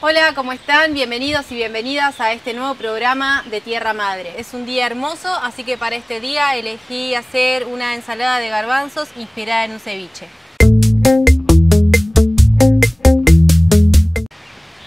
Hola, ¿cómo están? Bienvenidos y bienvenidas a este nuevo programa de Tierra Madre. Es un día hermoso, así que para este día elegí hacer una ensalada de garbanzos inspirada en un ceviche.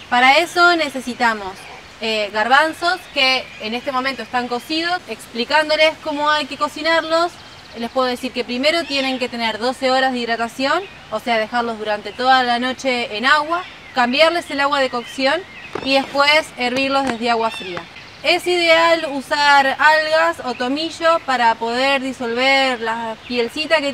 Para eso necesitamos eh, garbanzos que en este momento están cocidos, explicándoles cómo hay que cocinarlos. Les puedo decir que primero tienen que tener 12 horas de hidratación, o sea, dejarlos durante toda la noche en agua cambiarles el agua de cocción y después hervirlos desde agua fría. Es ideal usar algas o tomillo para poder disolver la pielcita que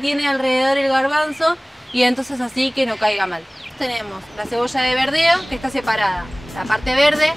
tiene alrededor el garbanzo y entonces así que no caiga mal. Tenemos la cebolla de verdeo que está separada, la parte verde,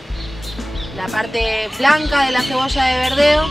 la parte blanca de la cebolla de verdeo,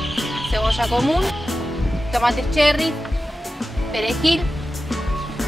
cebolla común, tomates cherry, perejil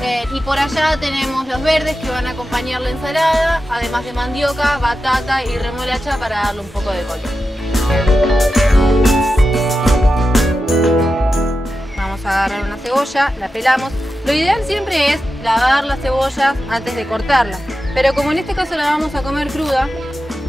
eh, y por allá tenemos los verdes que van a acompañar la ensalada, además de mandioca, batata y remolacha para darle un poco de color. Vamos a agarrar una cebolla, la pelamos. Lo ideal siempre es lavar las cebollas antes de cortarla, pero como en este caso la vamos a comer cruda,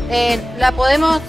eh, la podemos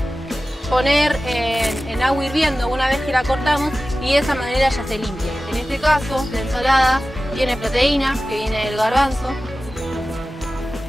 poner en, en agua hirviendo una vez que la cortamos y de esa manera ya se limpia. En este caso, la ensalada tiene proteína, que viene del garbanzo.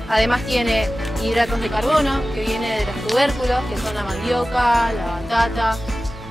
Además tiene hidratos de carbono, que viene de los tubérculos, que son la mandioca, la batata,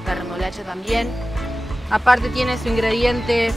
la remolacha también. Aparte tiene su ingrediente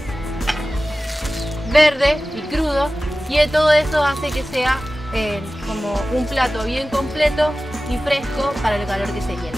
verde y crudo y todo eso hace que sea eh, como un plato bien completo y fresco para el calor que se viene.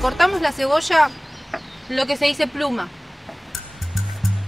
Cortamos la cebolla lo que se dice pluma,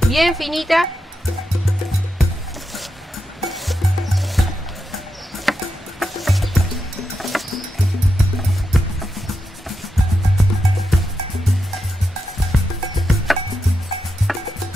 bien finita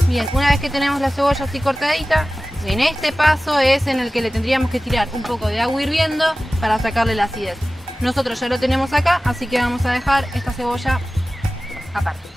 Bien, una vez que tenemos la cebolla así cortadita, en este paso es en el que le tendríamos que tirar un poco de agua hirviendo para sacarle la acidez. Nosotros ya lo tenemos acá, así que vamos a dejar esta cebolla aparte.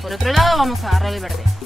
Por otro lado vamos a agarrar el verde.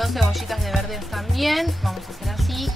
Dos cebollitas de verde también, vamos a hacer así,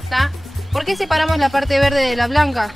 está. ¿Por qué separamos la parte verde de la blanca?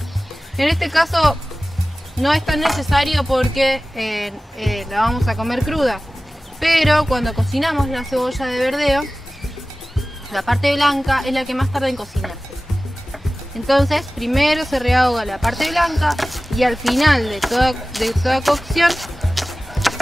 En este caso no es tan necesario porque eh, eh, la vamos a comer cruda. Pero cuando cocinamos la cebolla de verdeo, la parte blanca es la que más tarda en cocinarse. Entonces, primero se rehoga la parte blanca y al final de toda, de toda cocción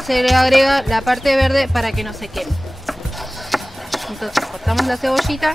se le agrega la parte verde para que no se queme. Entonces cortamos la cebollita.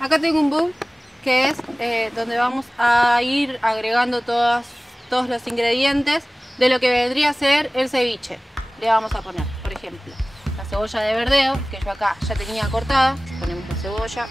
Acá tengo un bowl que es eh, donde vamos a ir agregando todos los ingredientes de lo que vendría a ser el ceviche. Le vamos a poner, por ejemplo, la cebolla de verdeo, que yo acá ya tenía cortada. Ponemos la cebolla.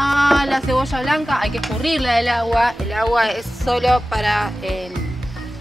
A la cebolla blanca hay que escurrirla del agua. El agua es solo para eh,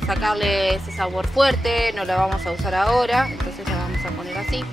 sacarle ese sabor fuerte, no la vamos a usar ahora, entonces la vamos a poner así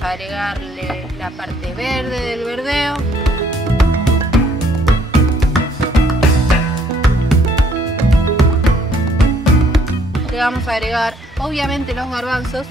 agregarle la parte verde del verdeo. Le vamos a agregar obviamente los garbanzos.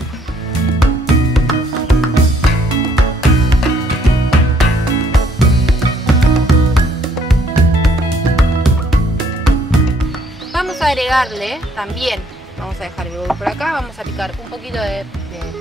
Agregarle también, vamos a dejar el huevo por acá, vamos a picar un poquito de,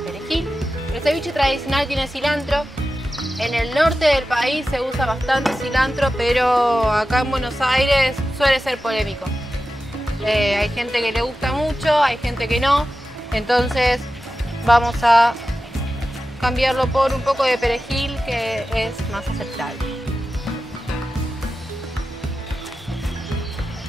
perejil el ceviche tradicional tiene cilantro. En el norte del país se usa bastante cilantro, pero acá en Buenos Aires suele ser polémico. Eh, hay gente que le gusta mucho, hay gente que no. Entonces vamos a cambiarlo por un poco de perejil que es más aceptable.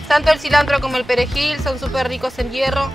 Tanto el cilantro como el perejil son súper ricos en hierro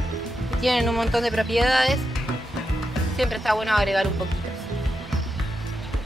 tienen un montón de propiedades siempre está bueno agregar un poquito.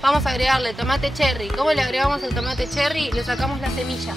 Vamos a agregarle tomate cherry. ¿Cómo le agregamos el tomate cherry? Le sacamos la semilla.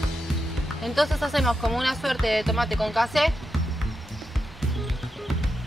Entonces hacemos como una suerte de tomate con casé,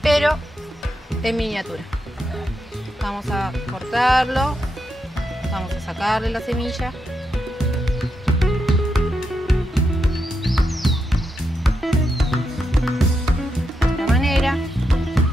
pero en miniatura. Vamos a cortarlo, vamos a sacarle la semilla.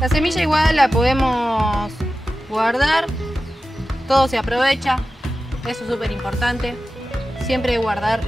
La semilla igual la podemos guardar, todo se aprovecha, eso es súper importante. Siempre guardar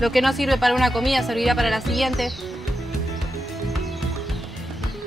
lo que no sirve para una comida servirá para la siguiente.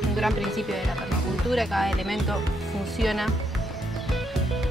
Un gran principio de la permacultura, cada elemento funciona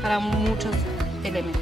para muchos elementos.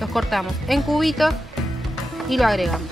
Los cortamos en cubitos y lo agregamos.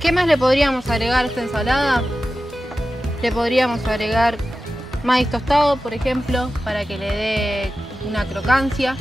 ¿Qué más le podríamos agregar a esta ensalada? Le podríamos agregar maíz tostado, por ejemplo, para que le dé una crocancia.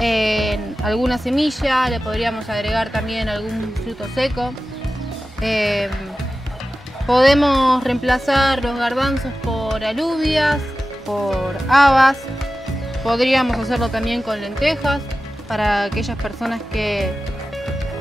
En alguna semilla, le podríamos agregar también algún fruto seco. Em, podemos reemplazar los garbanzos por alubias, por habas. Podríamos hacerlo también con lentejas para aquellas personas que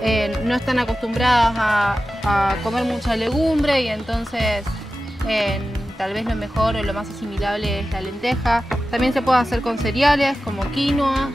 eh, no están acostumbradas a, comer mucha legumbre y entonces tal vez lo mejor o lo más asimilable es la lenteja. También se puede hacer con cereales como quinoa,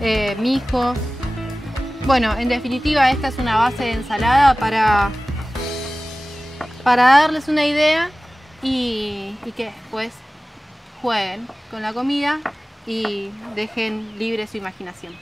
eh, mijo. Bueno, en definitiva esta es una base de ensalada para, para darles una idea y, y que después jueguen con la comida y dejen libre su imaginación.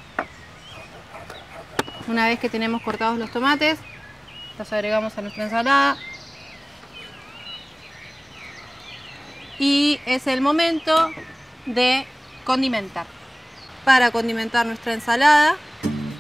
Una vez que tenemos cortados los tomates, los agregamos a nuestra ensalada. Y es el momento de condimentar. Para condimentar nuestra ensalada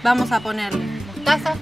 vamos a ponerle mostaza.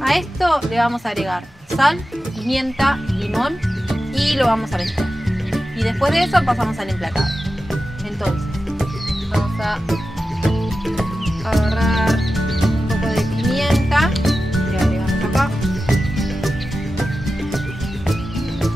A esto le vamos a agregar sal, pimienta, limón y lo vamos a mezclar. Y después de eso pasamos al emplatado. Entonces, vamos a agarrar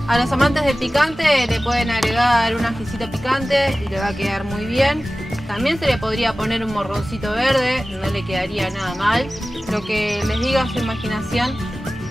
A los amantes del picante le pueden agregar un ajicito picante y le va a quedar muy bien. También se le podría poner un morroncito verde, no le quedaría nada mal. Lo que les diga su imaginación,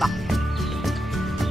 va.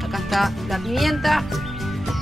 Acá está la pimienta.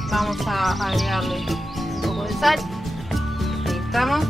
Vamos a agregarle un poco de sal. Ahí estamos.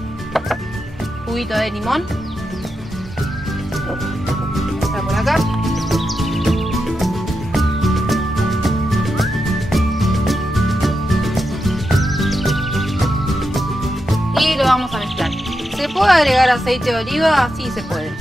Juguito de limón. Puede agregar aceite de oliva? Sí, se puede.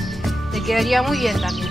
Le quedaría muy bien también.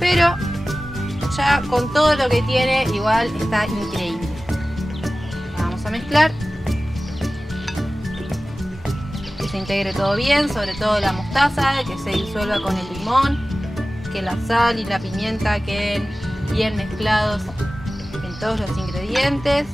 Pero ya con todo lo que tiene, igual está increíble. Vamos a mezclar se integre todo bien, sobre todo la mostaza, que se disuelva con el limón, que la sal y la pimienta queden bien mezclados en todos los ingredientes.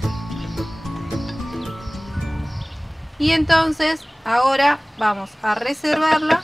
Y entonces ahora vamos a reservarla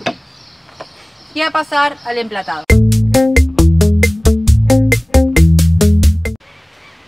y a pasar al emplatado.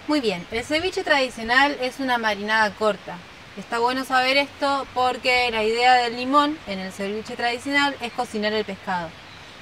Muy bien, el ceviche tradicional es una marinada corta, Está bueno saber esto porque la idea del limón en el ceviche tradicional es cocinar el pescado.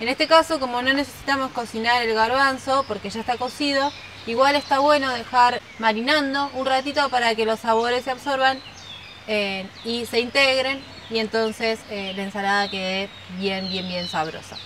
En este caso, como no necesitamos cocinar el garbanzo porque ya está cocido, igual está bueno dejar marinando un ratito para que los sabores se absorban eh, y se integren y entonces eh, la ensalada quede bien, bien, bien sabrosa.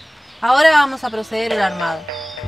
Ahora vamos a proceder al armado.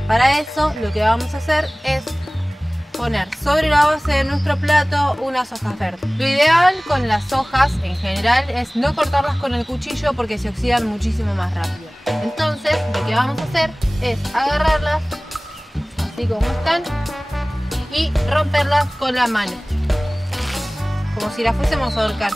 Para eso lo que vamos a hacer es poner sobre la base de nuestro plato unas hojas verdes. Lo ideal con las hojas en general es no cortarlas con el cuchillo porque se oxidan muchísimo más rápido. Entonces lo que vamos a hacer es agarrarlas así como están y romperlas con la mano. Como si las fuésemos a ahorcar,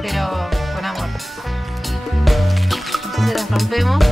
pero con amor. Entonces las rompemos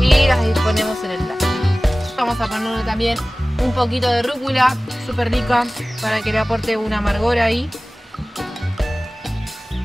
y las disponemos en el plato. Vamos a ponerle también un poquito de rúcula, súper rica, para que le aporte un amargor ahí.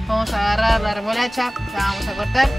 Vamos a agarrar la remolacha, la vamos a cortar.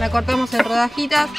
La cortamos en rodajitas.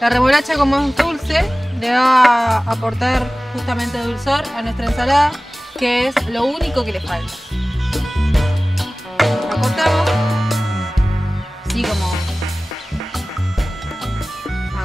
La remolacha como es dulce, le va a aportar justamente dulzor a nuestra ensalada, que es lo único que le falta. Así como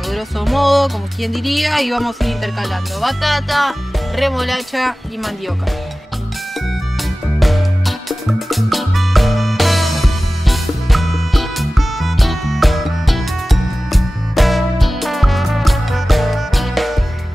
grosso modo, como quien diría, y vamos a ir intercalando batata, remolacha y mandioca.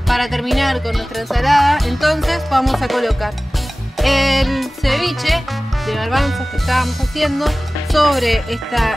Para terminar con nuestra ensalada, entonces vamos a colocar el ceviche de garbanzos que estábamos haciendo sobre esta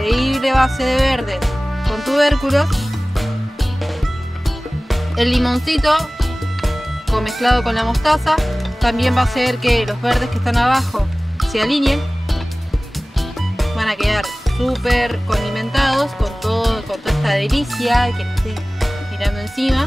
increíble base de verde con tubérculos. El limoncito mezclado con la mostaza también va a hacer que los verdes que están abajo se alineen. Van a quedar súper condimentados con, todo, con toda esta delicia que estoy tirando encima.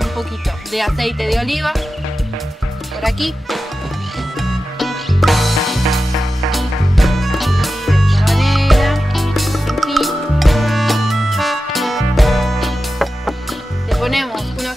Un poquito de aceite de oliva por aquí.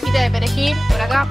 Hojita de perejil por acá.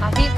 Así.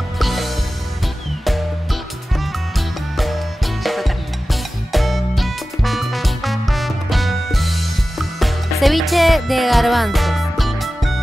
Ceviche de garbanzos.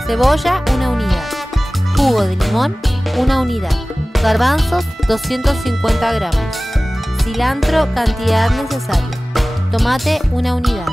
Cebolla, una unidad. Jugo de limón, una unidad. Garbanzos, 250 gramos. Cilantro, cantidad necesaria. Tomate, una unidad.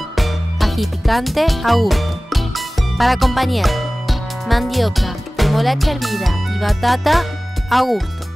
Ají picante, a gusto. Para acompañar, mandioca, remolacha hervida y batata, a gusto.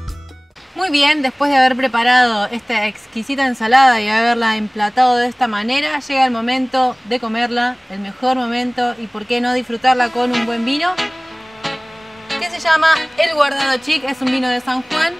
Muy bien, después de haber preparado esta exquisita ensalada y haberla emplatado de esta manera, llega el momento de comerla, el mejor momento y por qué no disfrutarla con un buen vino, que se llama El Guardado Chic, es un vino de San Juan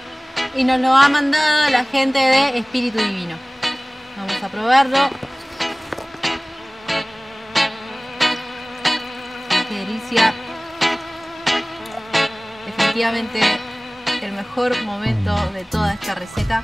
y nos lo ha mandado la gente de Espíritu Divino. Vamos a probarlo. Definitivamente el mejor momento de toda esta receta.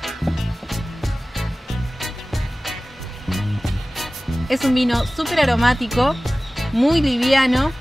Es un vino súper aromático, muy liviano.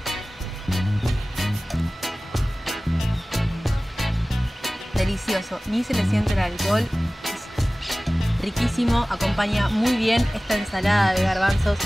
Delicioso, ni se le siente el alcohol. Es riquísimo, acompaña muy bien esta ensalada de garbanzos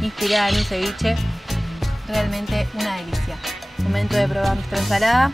inspirada en un ceviche. Realmente una delicia. Momento de probar nuestra ensalada.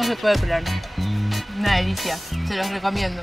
No se puede pelar. Una delicia. Se los recomiendo.